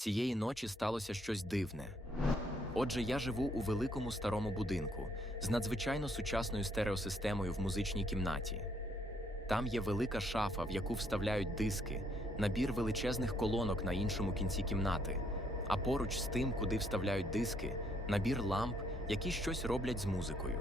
Цієї ночі сталося щось дивне. Отже, я живу у великому старому будинку з надзвичайно сучасною стереосистемою в музичній кімнаті. Там є велика шафа, в яку вставляють диски, набір величезних колонок на іншому кінці кімнати, а поруч з тим, куди вставляють диски, набір ламп, які щось роблять з музикою.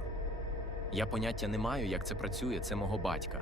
Я поняття не маю, як це працює, це мого батька.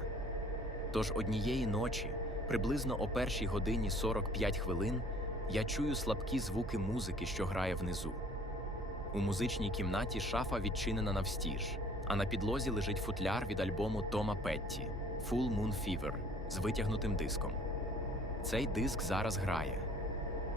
Тож однієї ночі, приблизно о першій годині 45 хвилин, я чую слабкі звуки музики, що грає внизу. У музичній кімнаті шафа відчинена навстіж, а на підлозі лежить футляр від альбому Тома Петті Full Moon Fever з витягнутим диском. Цей диск зараз грає.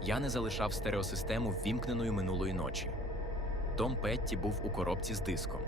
Я не залишав стереосистему ввімкненою минулої ночі. Том Петті був у коробці з диском.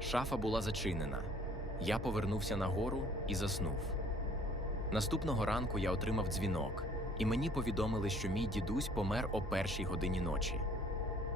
Шафа була зачинена. Я повернувся нагору і заснув. Наступного ранку я отримав дзвінок, і мені повідомили, що мій дідусь помер о першій годині ночі.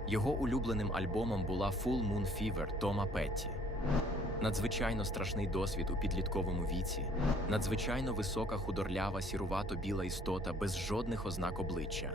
Його улюбленим альбомом була Full Moon Fever Тома Петті. Надзвичайно страшний досвід у підлітковому віці, надзвичайно висока худорлява сірувато-біла істота без жодних ознак обличчя.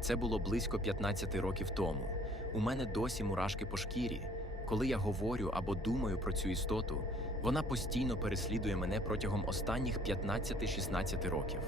Це було близько 15 років тому. У мене досі мурашки по шкірі. Коли я говорю або думаю про цю істоту, вона постійно переслідує мене протягом останніх 15-16 років.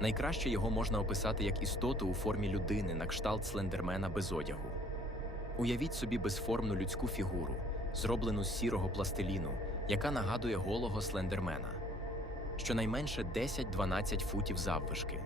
Найкраще його можна описати як істоту у формі людини на кшталт слендермена без одягу. Уявіть собі безформну людську фігуру, зроблену з сірого пластиліну, яка нагадує голого слендермена, щонайменше 10-12 футів заввишки.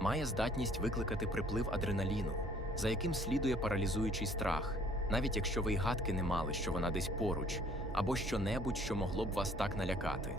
Має здатність викликати приплив адреналіну, за яким слідує паралізуючий страх, навіть якщо ви й гадки не мали, що вона десь поруч, або що-небудь, що могло б вас так налякати.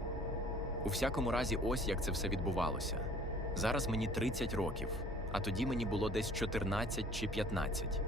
У всякому разі, ось як це все відбувалося. Зараз мені 30 років, а тоді мені було десь 14 чи 15.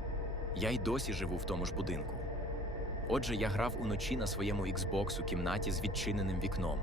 Я й досі живу в тому ж будинку. Отже, я грав уночі на своєму Xbox у кімнаті з відчиненим вікном,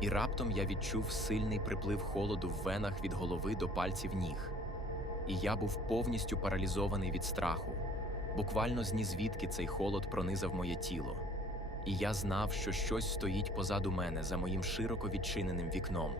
і раптом я відчув сильний приплив холоду в венах від голови до пальців ніг. І я був повністю паралізований від страху. Буквально знізвідки цей холод пронизав моє тіло. І я знав, що щось стоїть позаду мене за моїм широко відчиненим вікном.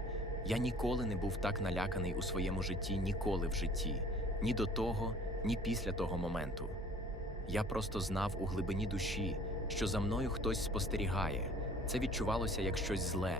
Я ніколи не був так наляканий у своєму житті, ніколи в житті, ні до того, ні після того моменту. Я просто знав у глибині душі, що за мною хтось спостерігає. Це відчувалося як щось зле,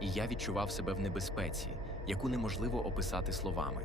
і я відчував себе в небезпеці, яку неможливо описати словами.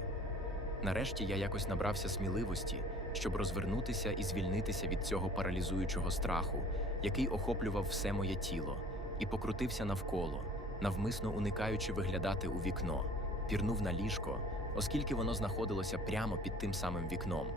Нарешті я якось набрався сміливості, щоб розвернутися і звільнитися від цього паралізуючого страху, який охоплював все моє тіло, і покрутився навколо, навмисно уникаючи виглядати у вікно, пірнув на ліжко, оскільки воно знаходилося прямо під тим самим вікном.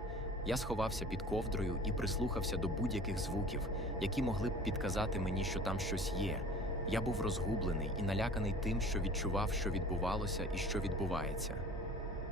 Я сховався під ковдрою і прислухався до будь-яких звуків, які могли б підказати мені, що там щось є. Я був розгублений і наляканий тим, що відчував, що відбувалося і що відбувається.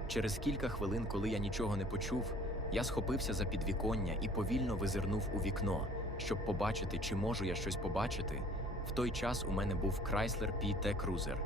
Через кілька хвилин, коли я нічого не почув, я схопився за підвіконня і повільно визирнув у вікно, щоб побачити, чи можу я щось побачити. В той час у мене був Chrysler PT Cruiser,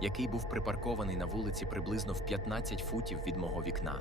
який був припаркований на вулиці приблизно в 15 футів від мого вікна.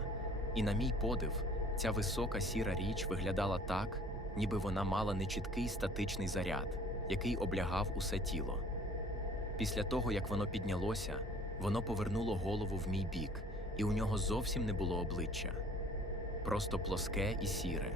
І на мій подив, ця висока сіра річ виглядала так, ніби вона мала нечіткий статичний заряд, який облягав усе тіло. Після того, як воно піднялося, воно повернуло голову в мій бік, і у нього зовсім не було обличчя. Просто плоске і сіре.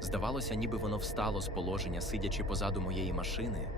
Здавалося, ніби воно встало з положення, сидячи позаду моєї машини.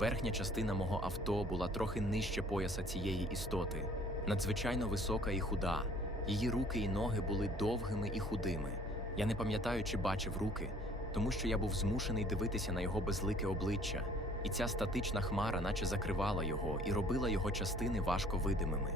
Верхня частина мого авто була трохи нижче пояса цієї істоти, надзвичайно висока і худа. Її руки і ноги були довгими і худими. Я не пам'ятаю, чи бачив руки, тому що я був змушений дивитися на його безлике обличчя, і ця статична хмара наче закривала його і робила його частини важко видимими.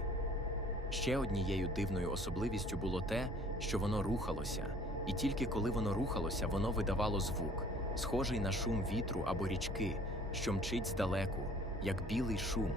Ще однією дивною особливістю було те, що воно рухалося, і тільки коли воно рухалося, воно видавало звук, схожий на шум вітру або річки, що мчить здалеку, як білий шум,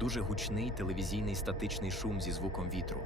дуже гучний телевізійний статичний шум зі звуком вітру.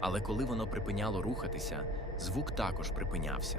Але коли воно припиняло рухатися, звук також припинявся.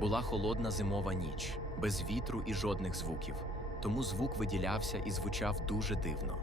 Була холодна зимова ніч, без вітру і жодних звуків, тому звук виділявся і звучав дуже дивно.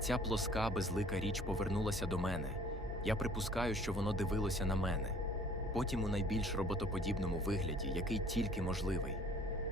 Ця плоска безлика річ повернулася до мене. Я припускаю, що воно дивилося на мене. Потім у найбільш роботоподібному вигляді, який тільки можливий.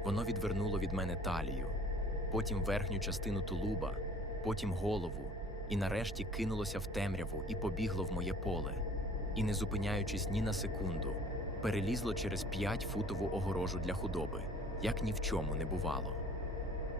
Воно відвернуло від мене талію, потім верхню частину тулуба, потім голову, і нарешті кинулося в темряву і побігло в моє поле. і, не зупиняючись ні на секунду, перелізло через п'ятьфутову огорожу для худоби, як ні в чому не бувало.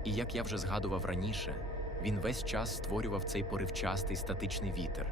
І як я вже згадував раніше, він весь час створював цей поривчастий статичний вітер,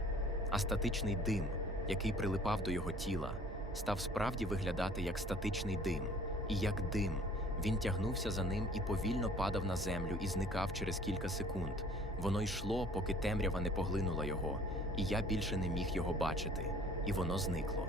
а статичний дим, який прилипав до його тіла, став справді виглядати як статичний дим, і як дим він тягнувся за ним і повільно падав на землю і зникав через кілька секунд. Воно йшло, поки темрява не поглинула його, і я більше не міг його бачити, і воно зникло.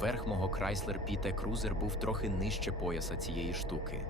Верх мого Chrysler PT Cruiser був трохи нижче пояса цієї штуки.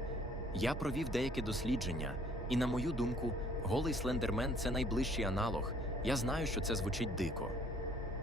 Я провів деякі дослідження, і, на мою думку, голий слендермен це найближчий аналог. Я знаю, що це звучить дико.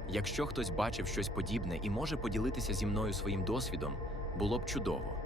Якщо хтось бачив щось подібне і може поділитися зі мною своїм досвідом, було б чудово.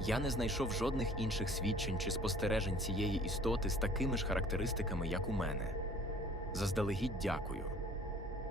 Я не знайшов жодних інших свідчень чи спостережень цієї істоти з такими ж характеристиками, як у мене. Заздалегідь дякую.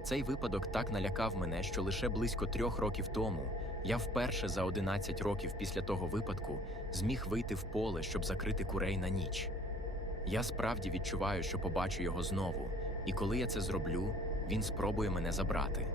Цей випадок так налякав мене, що лише близько трьох років тому я вперше за 11 років після того випадку зміг вийти в поле, щоб закрити курей на ніч. Я справді відчуваю, що побачу його знову, і коли я це зроблю, він спробує мене забрати.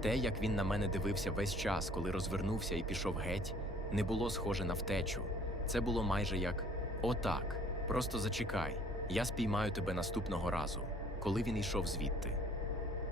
Те, як він на мене дивився весь час, коли розвернувся і пішов геть, не було схоже на втечу. Це було майже як отак. Просто зачекай, я спіймаю тебе наступного разу, коли він йшов звідти.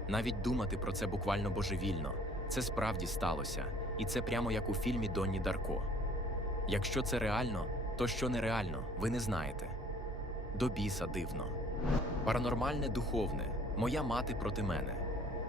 Навіть думати про це буквально божевільно. Це справді сталося, і це прямо як у фільмі Донні Дарко. Якщо це реально, то що нереально, ви не знаєте. До біса дивно. Паранормальне духовне, моя мати проти мене.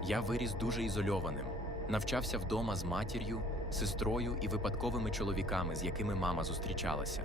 Я виріс дуже ізольованим, навчався вдома з матір'ю, сестрою і випадковими чоловіками, з якими мама зустрічалася.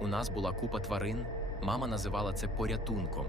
У нас була купа тварин, мама називала це порятунком,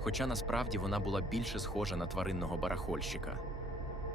хоча насправді вона була більше схожа на тваринного барахольщика.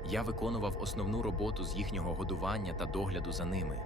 Я виконував основну роботу з їхнього годування та догляду за ними,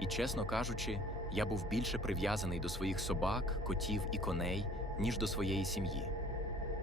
і, чесно кажучи, я був більше прив'язаний до своїх собак, котів і коней, ніж до своєї сім'ї.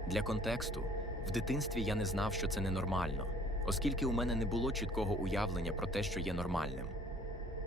Для контексту, в дитинстві я не знав, що це ненормально, оскільки у мене не було чіткого уявлення про те, що є нормальним.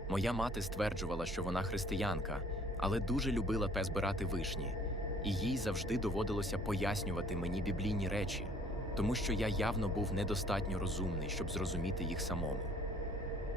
Моя мати стверджувала, що вона християнка, але дуже любила пезбирати вишні, і їй завжди доводилося пояснювати мені біблійні речі, тому що я явно був недостатньо розумний, щоб зрозуміти їх самому.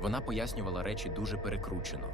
Вона пояснювала речі дуже перекручено.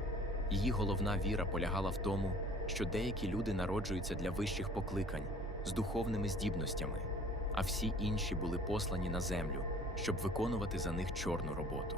Її головна віра полягала в тому, що деякі люди народжуються для вищих покликань з духовними здібностями, а всі інші були послані на землю, щоб виконувати за них чорну роботу.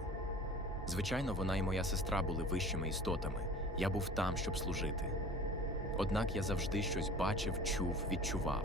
Звичайно, вона і моя сестра були вищими істотами. Я був там, щоб служити. Однак я завжди щось бачив, чув, відчував.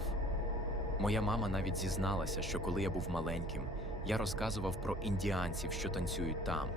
Моя мама навіть зізналася, що коли я був маленьким, я розказував про індіанців, що танцюють там.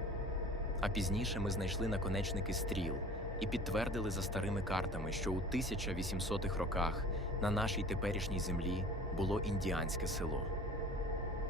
А пізніше ми знайшли наконечники стріл і підтвердили за старими картами, що у 1800-х роках на нашій теперішній землі було індіанське село.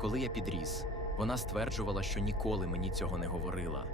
Коли я підріс, вона стверджувала, що ніколи мені цього не говорила.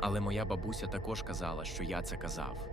Але моя бабуся також казала, що я це казав.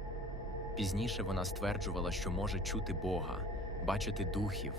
Пізніше вона стверджувала, що може чути Бога, бачити духів,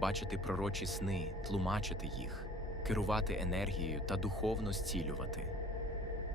бачити пророчі сни, тлумачити їх, керувати енергією та духовно зцілювати.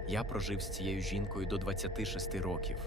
Я прожив з цією жінкою до 26 років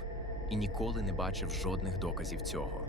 і ніколи не бачив жодних доказів цього.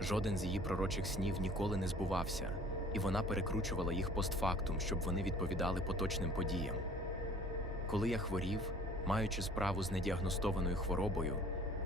Жоден з її пророчих снів ніколи не збувався, і вона перекручувала їх постфактум, щоб вони відповідали поточним подіям. Коли я хворів, маючи справу з недіагностованою хворобою,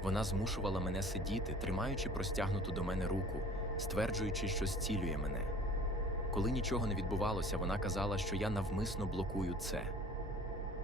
вона змушувала мене сидіти, тримаючи простягнуту до мене руку, стверджуючи, що зцілює мене. Коли нічого не відбувалося, вона казала, що я навмисно блокую це.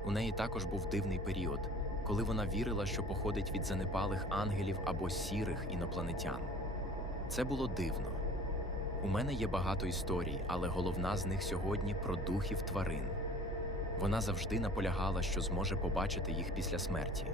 У неї також був дивний період, коли вона вірила, що походить від занепалих ангелів або сірих інопланетян. Це було дивно. У мене є багато історій, але головна з них сьогодні про духів тварин. Вона завжди наполягала, що зможе побачити їх після смерті.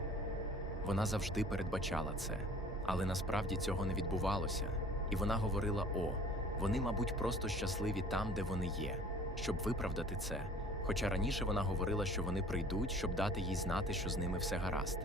Вона завжди передбачала це, але насправді цього не відбувалося, і вона говорила: о, вони, мабуть, просто щасливі там, де вони є, щоб виправдати це. Хоча раніше вона говорила, що вони прийдуть, щоб дати їй знати, що з ними все гаразд.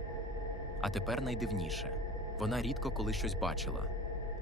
А тепер найдивніше вона рідко коли щось бачила,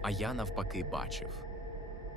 а я навпаки бачив.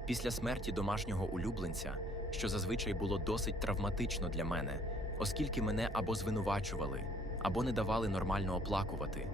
Після смерті домашнього улюбленця, що зазвичай було досить травматично для мене, оскільки мене або звинувачували, або не давали нормально оплакувати,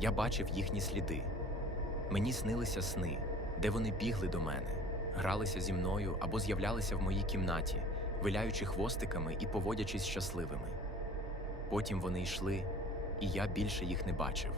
я бачив їхні сліди. Мені снилися сни, де вони бігли до мене, гралися зі мною або з'являлися в моїй кімнаті, виляючи хвостиками і поводячись щасливими. Потім вони йшли, і я більше їх не бачив.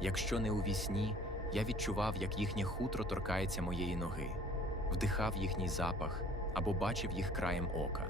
Якщо не у вісні, я відчував, як їхнє хутро торкається моєї ноги, вдихав їхній запах або бачив їх краєм ока.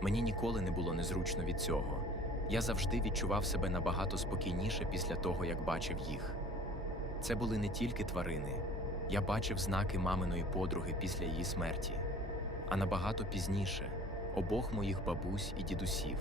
Мені ніколи не було незручно від цього. Я завжди відчував себе набагато спокійніше після того, як бачив їх. Це були не тільки тварини, я бачив знаки маминої подруги після її смерті, а набагато пізніше обох моїх бабусь і дідусів.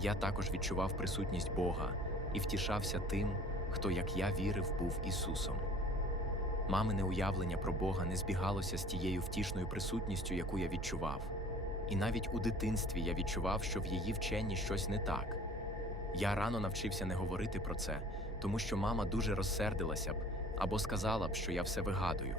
Я також відчував присутність Бога і втішався тим, хто, як я вірив, був Ісусом. Мамине уявлення про Бога не збігалося з тією втішною присутністю, яку я відчував. І навіть у дитинстві я відчував, що в її вченні щось не так. Я рано навчився не говорити про це, тому що мама дуже розсердилася б або сказала б, що я все вигадую.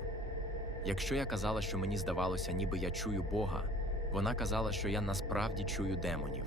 Якщо я казала, що мені здавалося, ніби я чую Бога, вона казала, що я насправді чую демонів,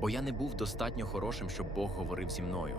бо я не був достатньо хорошим, щоб Бог говорив зі мною.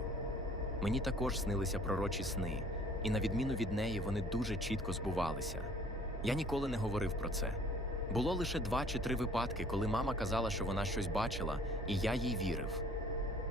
Мені також снилися пророчі сни, і на відміну від неї вони дуже чітко збувалися. Я ніколи не говорив про це. Було лише два чи три випадки, коли мама казала, що вона щось бачила, і я їй вірив.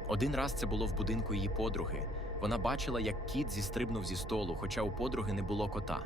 Один раз це було в будинку її подруги. Вона бачила, як кіт зістрибнув зі столу, хоча у подруги не було кота.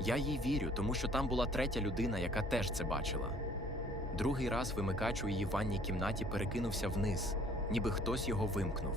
Я їй вірю, тому що там була третя людина, яка теж це бачила. Другий раз вимикач у її ванній кімнаті перекинувся вниз, ніби хтось його вимкнув.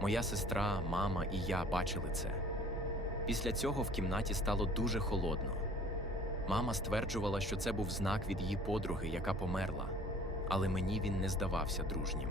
Моя сестра, мама і я бачили це. Після цього в кімнаті стало дуже холодно. Мама стверджувала, що це був знак від її подруги, яка померла, але мені він не здавався дружнім.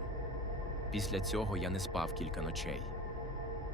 Після цього я не спав кілька ночей.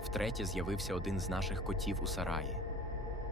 Втретє з'явився один з наших котів у сараї.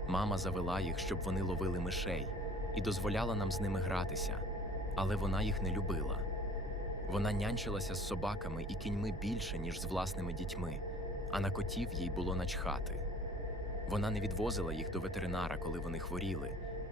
Мама завела їх, щоб вони ловили мишей, і дозволяла нам з ними гратися, але вона їх не любила. Вона нянчилася з собаками і кіньми більше, ніж з власними дітьми, а на котів їй було начхати. Вона не відвозила їх до ветеринара, коли вони хворіли,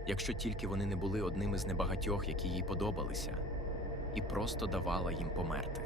якщо тільки вони не були одними з небагатьох, які їй подобалися, і просто давала їм померти.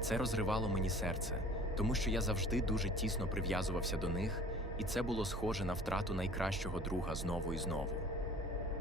Це розривало мені серце, тому що я завжди дуже тісно прив'язувався до них, і це було схоже на втрату найкращого друга знову і знову.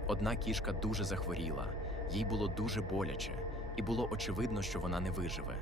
Одна кішка дуже захворіла, їй було дуже боляче, і було очевидно, що вона не виживе.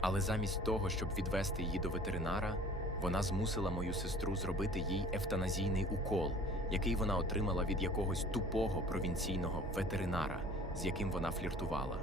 Але замість того, щоб відвести її до ветеринара, вона змусила мою сестру зробити їй евтаназійний укол, який вона отримала від якогось тупого провінційного ветеринара, з яким вона фліртувала.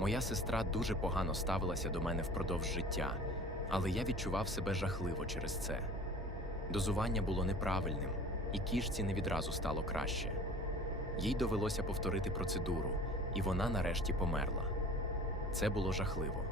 Моя сестра дуже погано ставилася до мене впродовж життя, але я відчував себе жахливо через це. Дозування було неправильним, і кішці не відразу стало краще. Їй довелося повторити процедуру, і вона нарешті померла. Це було жахливо.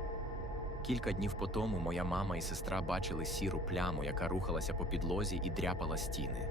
Кілька днів по тому моя мама і сестра бачили сіру пляму, яка рухалася по підлозі і дряпала стіни.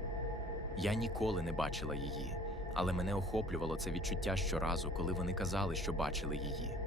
Я ніколи не бачила її, але мене охоплювало це відчуття щоразу, коли вони казали, що бачили її.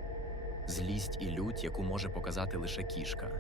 Злість і лють, яку може показати лише кішка.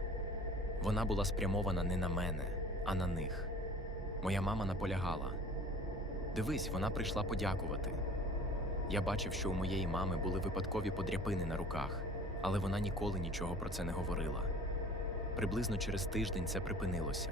Вона була спрямована не на мене, а на них. Моя мама наполягала. Дивись, вона прийшла подякувати. Я бачив, що у моєї мами були випадкові подряпини на руках, але вона ніколи нічого про це не говорила. Приблизно через тиждень це припинилося.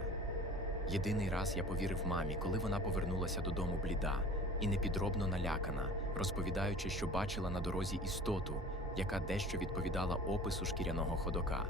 Єдиний раз я повірив мамі, коли вона повернулася додому бліда і непідробно налякана, розповідаючи, що бачила на дорозі істоту, яка дещо відповідала опису шкіряного ходока.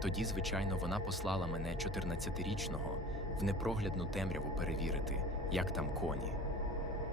Тоді, звичайно, вона послала мене 14-річного в непроглядну темряву перевірити, як там коні.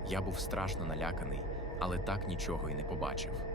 Я був страшно наляканий, але так нічого і не побачив.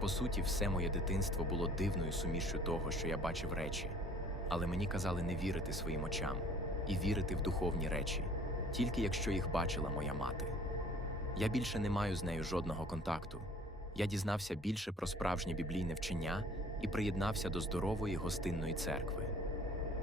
По суті, все моє дитинство було дивною сумішчю того, що я бачив речі, але мені казали не вірити своїм очам і вірити в духовні речі, тільки якщо їх бачила моя мати. Я більше не маю з нею жодного контакту. Я дізнався більше про справжнє біблійне вчення і приєднався до здорової гостинної церкви.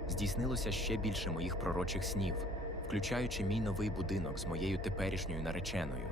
Здійснилося ще більше моїх пророчих снів, включаючи мій новий будинок з моєю теперішньою нареченою,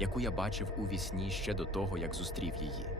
яку я бачив у вісні ще до того, як зустрів її.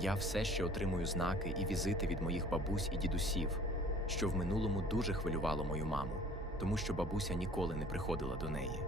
Я все ще отримую знаки і візити від моїх бабусь і дідусів, що в минулому дуже хвилювало мою маму, тому що бабуся ніколи не приходила до неї,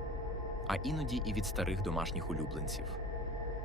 а іноді і від старих домашніх улюбленців.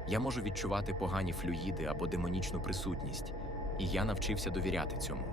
Я можу відчувати погані флюїди або демонічну присутність, і я навчився довіряти цьому.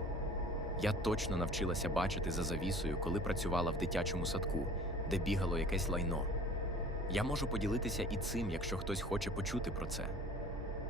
Я точно навчилася бачити за завісою, коли працювала в дитячому садку, де бігало якесь лайно. Я можу поділитися і цим, якщо хтось хоче почути про це.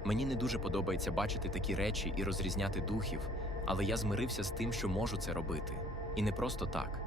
Мені не дуже подобається бачити такі речі і розрізняти духів, але я змирився з тим, що можу це робити. І не просто так.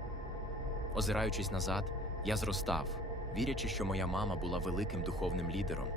Озираючись назад, я зростав, вірячи, що моя мама була великим духовним лідером.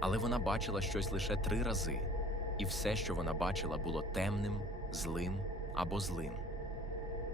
Але вона бачила щось лише три рази, і все, що вона бачила, було темним, злим або злим.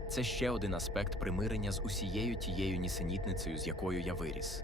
Це ще один аспект примирення з усією тією нісенітницею, з якою я виріс.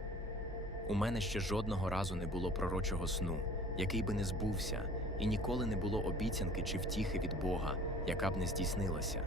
У мене ще жодного разу не було пророчого сну, який би не збувся, і ніколи не було обіцянки чи втіхи від Бога, яка б не здійснилася.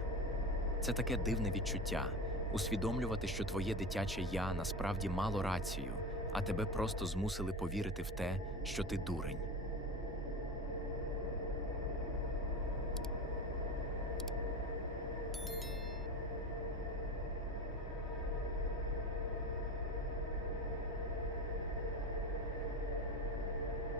Це таке дивне відчуття усвідомлювати, що твоє дитяче я насправді мало рацію, а тебе просто змусили повірити в те, що ти дурень.